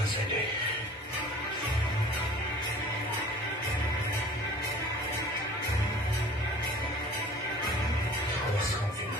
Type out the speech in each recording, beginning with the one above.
selesai deh. Awas kamu,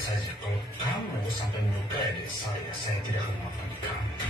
saja, kalau kamu sampai melukai adik saya, saya tidak akan memaafkan kamu.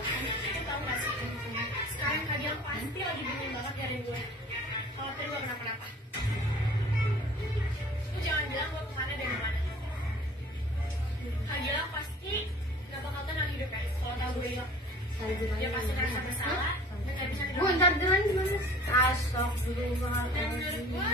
Fir, lu tau gak sih? Sekarang Kak Gilang pasti lagi bingung banget nyariin gue. Khawatir gue kenapa-napa. Lu jangan bilang gue ke mana dan ke mana. Kak Gilang pasti gak bakal tenang hidupnya kalau tau gue hilang. Dia pasti ngerasa bersalah Bu, ntar duluan gimana? Kasok dulu. Dan gue,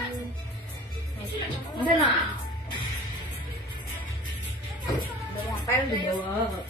itu udah nah. Udah ngapain udah bawa.